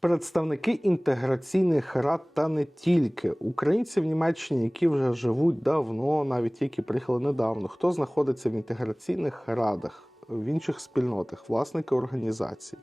Представники інтеграційних рад та не тільки українці в Німеччині, які вже живуть давно, навіть які приїхали недавно. Хто знаходиться в інтеграційних радах, в інших спільнотах, власники організацій.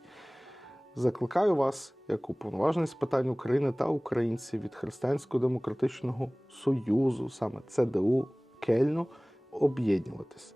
Закликаю вас, як уповноважений з питань України та українців від Християнського демократичного союзу, саме ЦДУ Кельну, об'єднуватись.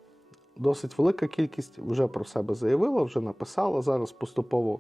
Досить велика кількість вже про себе заявила, вже написала. Зараз поступово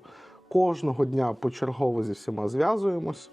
кожного дня почергово зі всіма зв'язуємось.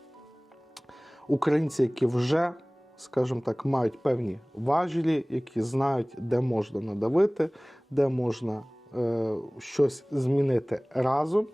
Українці, які вже, скажімо так, мають певні важелі, які знають, де можна надавити, де можна е, щось змінити разом,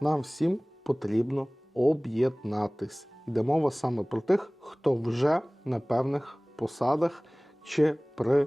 нам всім потрібно об'єднатись. Йде мова саме про тих, хто вже на певних посадах чи при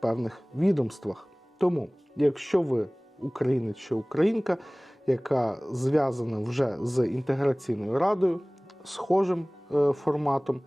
певних відомствах. Тому, якщо ви українець чи українка, яка зв'язана вже з інтеграційною радою, схожим е, форматом,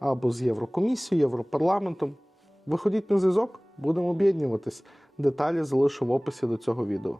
або з Єврокомісією, Європарламентом, виходіть на зв'язок, будемо об'єднуватись. Деталі залишу в описі до цього відео.